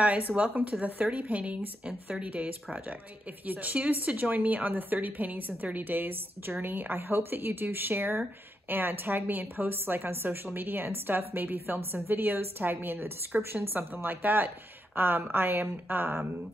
Guys, welcome to the 30 Paintings in 30 Days project. If you so, choose to join me on the 30 Paintings in 30 Days journey, I hope that you do share and tag me in posts like on social media and stuff, maybe film some videos, tag me in the description, something like that. Um, I am um,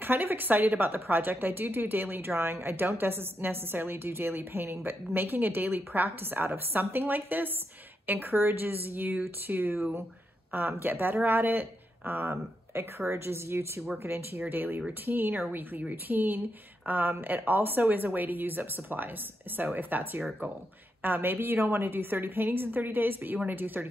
kind of excited about the project. I do do daily drawing. I don't necessarily do daily painting, but making a daily practice out of something like this encourages you to um, get better at it, um, encourages you to work it into your daily routine or weekly routine. Um, it also is a way to use up supplies. So if that's your goal. Uh, maybe you don't want to do 30 paintings in 30 days, but you want to do 30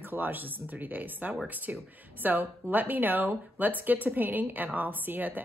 collages in 30 days. That works too. So let me know. Let's get to painting and I'll see you at the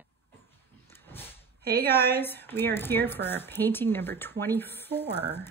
Hey guys, we are here for painting number 24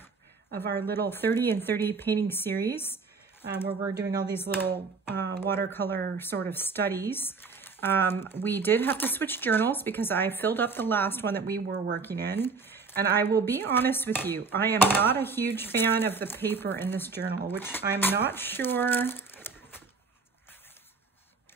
of our little 30 and 30 painting series um, where we're doing all these little uh, watercolor sort of studies. Um, we did have to switch journals because I filled up the last one that we were working in. And I will be honest with you, I am not a huge fan of the paper in this journal, which I'm not sure,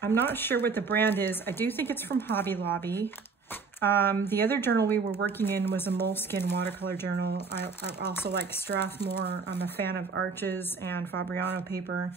I'm not sure what the brand is. I do think it's from Hobby Lobby. Um, the other journal we were working in was a Moleskine watercolor journal. I, I, also like Strathmore. I'm a fan of Arches and Fabriano paper.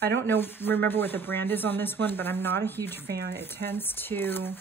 I don't know, remember what the brand is on this one, but I'm not a huge fan. It tends to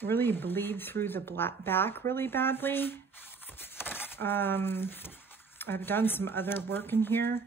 really bleed through the black back really badly. Um, I've done some other work in here.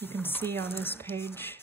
You can see on this page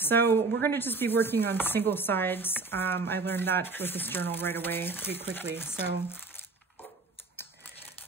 so we're going to just be working on single sides. Um, I learned that with this journal right away pretty quickly. So,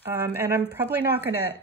um, and I'm probably not going to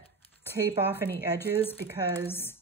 tape off any edges because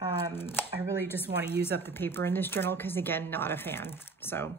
um, I really just want to use up the paper in this journal because again, not a fan. So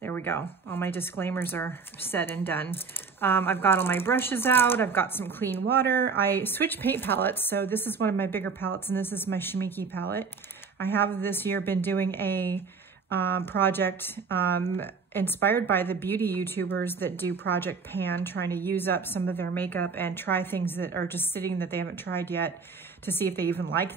there we go. All my disclaimers are said and done. Um, I've got all my brushes out. I've got some clean water. I switched paint palettes. So this is one of my bigger palettes and this is my Schmincke palette. I have this year been doing a um, project um, inspired by the beauty YouTubers that do Project Pan, trying to use up some of their makeup and try things that are just sitting that they haven't tried yet to see if they even like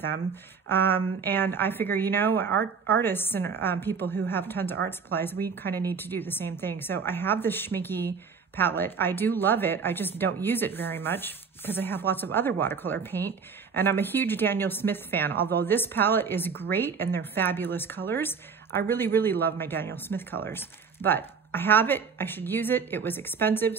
them. Um, and I figure, you know, art artists and um, people who have tons of art supplies, we kind of need to do the same thing. So I have this Schmincke palette. I do love it. I just don't use it very much because I have lots of other watercolor paint. And I'm a huge Daniel Smith fan. Although this palette is great and they're fabulous colors, I really, really love my Daniel Smith colors. But I have it. I should use it. It was expensive,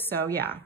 so yeah.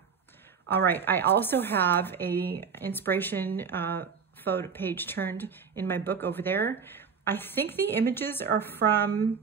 All right, I also have a inspiration uh, photo page turned in my book over there. I think the images are from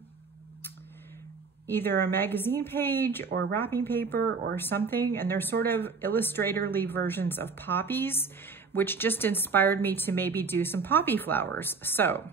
either a magazine page or wrapping paper or something. And they're sort of illustratorly versions of poppies, which just inspired me to maybe do some poppy flowers. So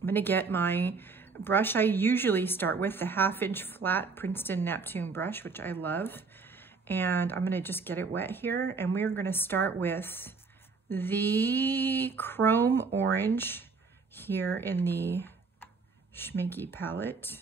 I'm gonna get my brush I usually start with, the half inch flat Princeton Neptune brush, which I love. And I'm gonna just get it wet here. And we're gonna start with the chrome orange here in the Schmincke palette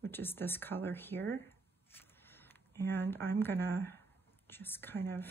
which is this color here. And I'm gonna just kind of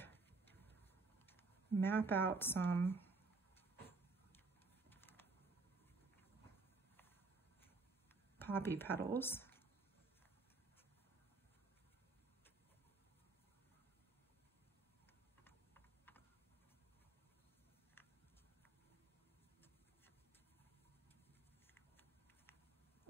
map out some poppy petals.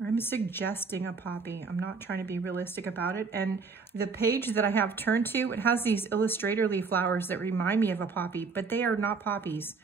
I'm suggesting a poppy. I'm not trying to be realistic about it. And the page that I have turned to, it has these illustratorly flowers that remind me of a poppy, but they are not poppies.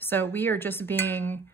So we are just being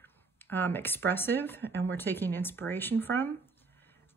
um, expressive and we're taking inspiration from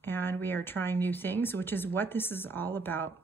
and we are trying new things, which is what this is all about.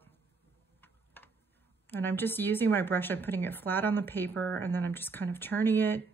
And I'm just using my brush, I'm putting it flat on the paper and then I'm just kind of turning it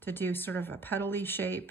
to do sort of a petally shape,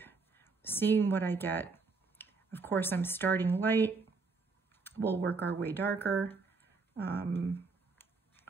seeing what I get. Of course, I'm starting light. We'll work our way darker. Um,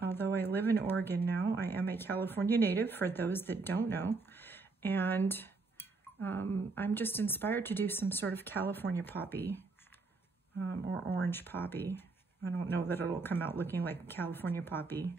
although I live in Oregon now, I am a California native for those that don't know. And um, I'm just inspired to do some sort of California poppy um, or orange poppy. I don't know that it'll come out looking like California poppy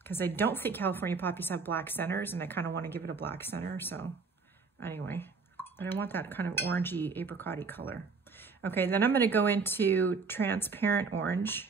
because I don't think California poppies have black centers and I kind of want to give it a black center. So anyway, but I want that kind of orangey apricot color. Okay, then I'm gonna go into transparent orange.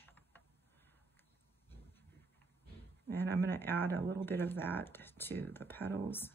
And I'm gonna add a little bit of that to the petals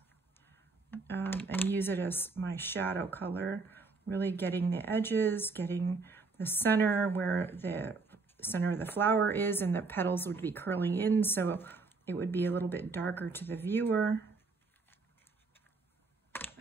um, and use it as my shadow color, really getting the edges, getting the center where the center of the flower is and the petals would be curling in so it would be a little bit darker to the viewer.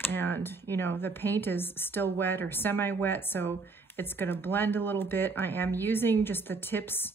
And, you know, the paint is still wet or semi-wet, so it's gonna blend a little bit. I am using just the tips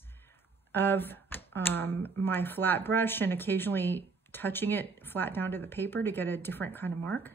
of um, my flat brush and occasionally touching it flat down to the paper to get a different kind of mark.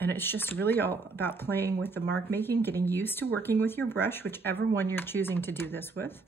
And it's just really all about playing with the mark making, getting used to working with your brush, whichever one you're choosing to do this with.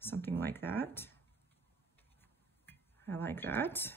Something like that. I like that.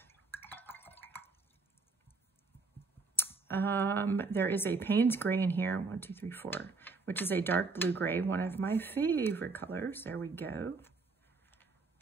Um, there is a Payne's Gray in here, one, two, three, four, which is a dark blue gray, one of my favorite colors. There we go.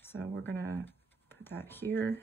So we're gonna put that here.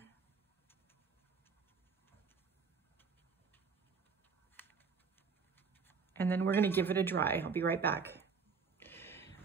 And then we're gonna give it a dry. I'll be right back.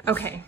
Okay,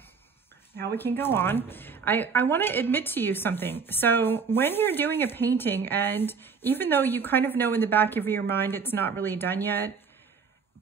now we can go on. I, I wanna admit to you something. So when you're doing a painting and even though you kind of know in the back of your mind it's not really done yet,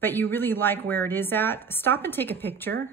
but you really like where it is at, stop and take a picture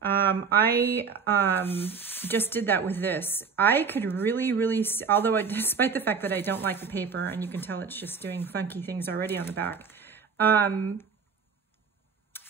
um, I um, just did that with this. I could really, really, although I, despite the fact that I don't like the paper, and you can tell it's just doing funky things already on the back, um,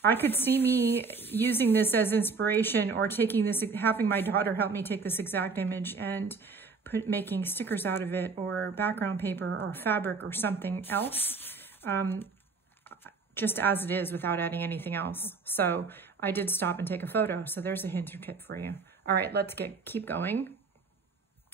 I could see me using this as inspiration or taking this, having my daughter help me take this exact image and put making stickers out of it or background paper or fabric or something else, um, just as it is without adding anything else. So I did stop and take a photo, so there's a hint or tip for you. All right, let's get keep going.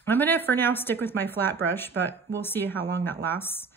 I'm gonna, for now, stick with my flat brush, but we'll see how long that lasts.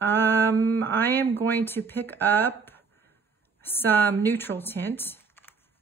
Um, I am going to pick up some neutral tint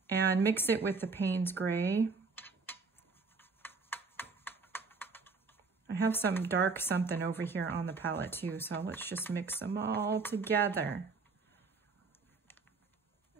and mix it with the Payne's Gray. I have some dark something over here on the palette too, so let's just mix them all together.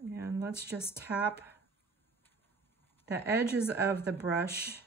And let's just tap the edges of the brush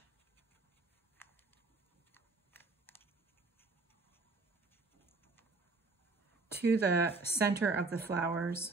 to the center of the flowers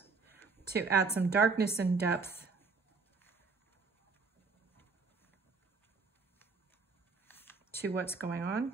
to add some darkness and depth to what's going on.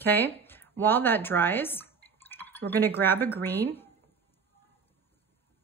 Okay, while that dries, we're gonna grab a green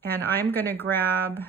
and I'm gonna grab,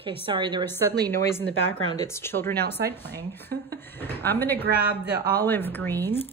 okay, sorry, there was suddenly noise in the background. It's children outside playing. I'm gonna grab the olive green,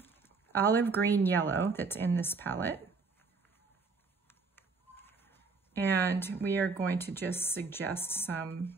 olive green yellow that's in this palette. And we are going to just suggest some,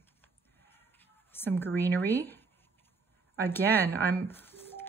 some greenery. Again, I'm,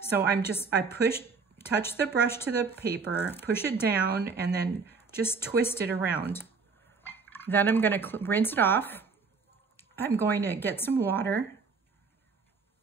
so I'm just, I push, touch the brush to the paper, push it down, and then just twist it around. Then I'm gonna rinse it off. I'm going to get some water.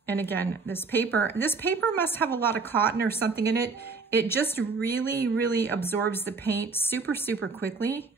And again, this paper, this paper must have a lot of cotton or something in it. It just really, really absorbs the paint super, super quickly.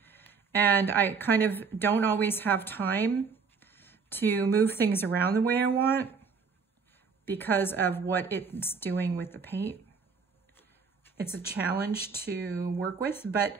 And I kind of don't always have time to move things around the way I want because of what it's doing with the paint. It's a challenge to work with, but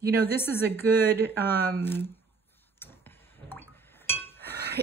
you know, this is a good um,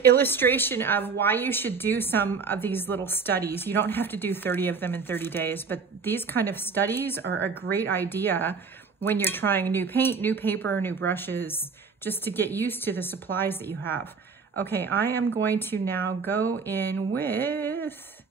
illustration of why you should do some of these little studies. You don't have to do 30 of them in 30 days, but these kind of studies are a great idea when you're trying new paint, new paper, new brushes, just to get used to the supplies that you have. Okay, I am going to now go in with,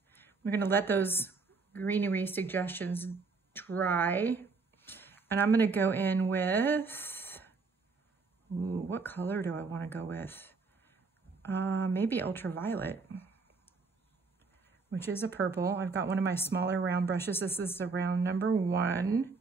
we're gonna let those greenery suggestions dry. And I'm going to go in with, ooh, what color do I want to go with? Uh, maybe ultraviolet, which is a purple. I've got one of my smaller round brushes. This is the round number one.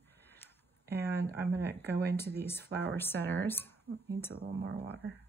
And I'm gonna go into these flower centers. It needs a little more water.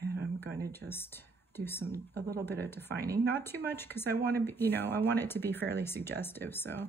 And I'm going to just do some, a little bit of defining, not too much, because I want to be, you know, I want it to be fairly suggestive. So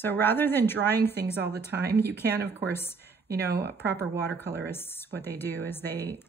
so rather than drying things all the time, you can, of course, you know, proper watercolorists, what they do is they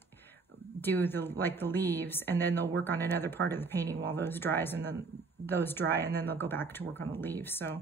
do the like the leaves and then they'll work on another part of the painting while those dries and then those dry and then they'll go back to work on the leaves. So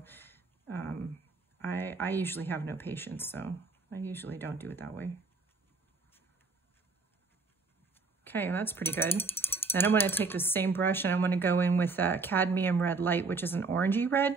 um, I, I usually have no patience, so I usually don't do it that way. Okay, that's pretty good. Then I'm to take the same brush and I'm to go in with uh, cadmium red light, which is an orangey red.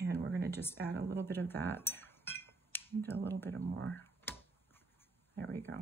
And we're going to just add a little bit of that and a little bit of more. There we go.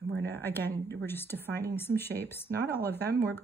And we're gonna, again, we're just defining some shapes. Not all of them. We're,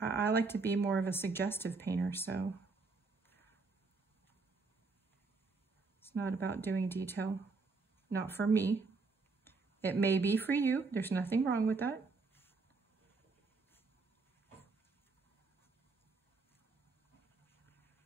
I like to be more of a suggestive painter, so it's not about doing detail. Not for me. It may be for you. There's nothing wrong with that.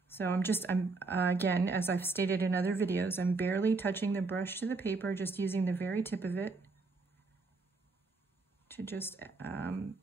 So I'm just, I'm uh, again, as I've stated in other videos, I'm barely touching the brush to the paper, just using the very tip of it to just um,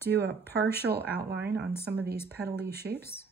do a partial outline on some of these petally shapes.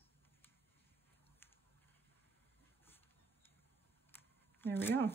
There we go.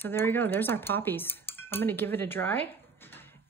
So there we go, there's our poppies. I'm gonna give it a dry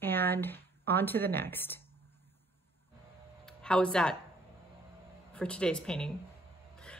and on to the next. How was that? for today's painting.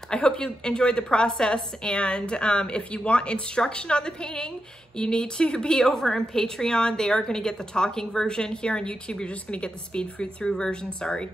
I hope you enjoyed the process and um, if you want instruction on the painting, you need to be over on Patreon. They are gonna get the talking version. Here on YouTube, you're just gonna get the speed through version, sorry.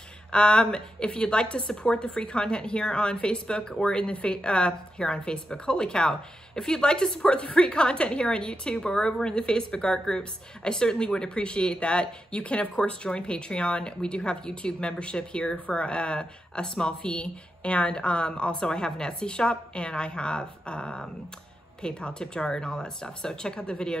Um, if you'd like to support the free content here on Facebook or in the, uh, here on Facebook, holy cow. If you'd like to support the free content here on YouTube or over in the Facebook art groups, I certainly would appreciate that. You can, of course, join Patreon. We do have YouTube membership here for a, a small fee. And um, also I have an Etsy shop and I have um, PayPal tip jar and all that stuff. So check out the video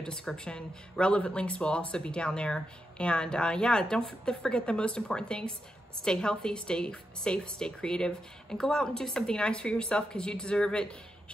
description. Relevant links will also be down there. And uh, yeah, don't forget the most important things. Stay healthy, stay safe, stay creative, and go out and do something nice for yourself because you deserve it.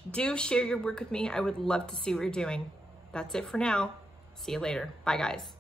Do share your work with me. I would love to see what you're doing. That's it for now. See you later. Bye, guys.